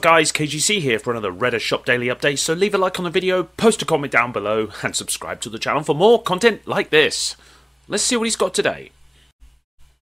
Guys, KGC here for another Reda Shop Daily Update, so leave a like on the video, post a comment down below, and subscribe to the channel for more content like this. Let's see what he's got today.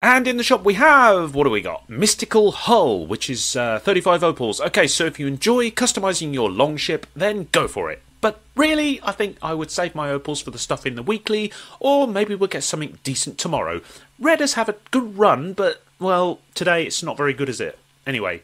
And in the shop we have, what do we got? Mystical Hull, which is uh, 35 opals. Okay, so if you enjoy customizing your longship, then go for it. But really, I think I would save my opals for the stuff in the weekly, or maybe we'll get something decent tomorrow. Reda's have a good run, but, well, today it's not very good, is it? Anyway,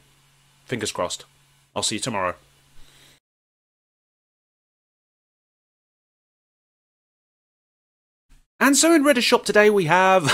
fingers crossed. I'll see you tomorrow. And so in Reda's shop today we have,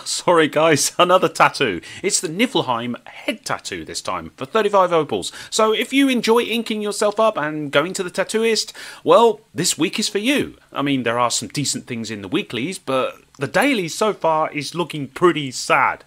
sorry guys, another tattoo. It's the Niflheim head tattoo this time for 35 opals. So if you enjoy inking yourself up and going to the tattooist, well, this week is for you. I mean, there are some decent things in the weeklies, but the daily so far is looking pretty sad.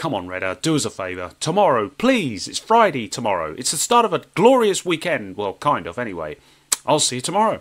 Come on, Reda, do us a favour. Tomorrow, please. It's Friday tomorrow. It's the start of a glorious weekend. Well, kind of, anyway. I'll see you tomorrow.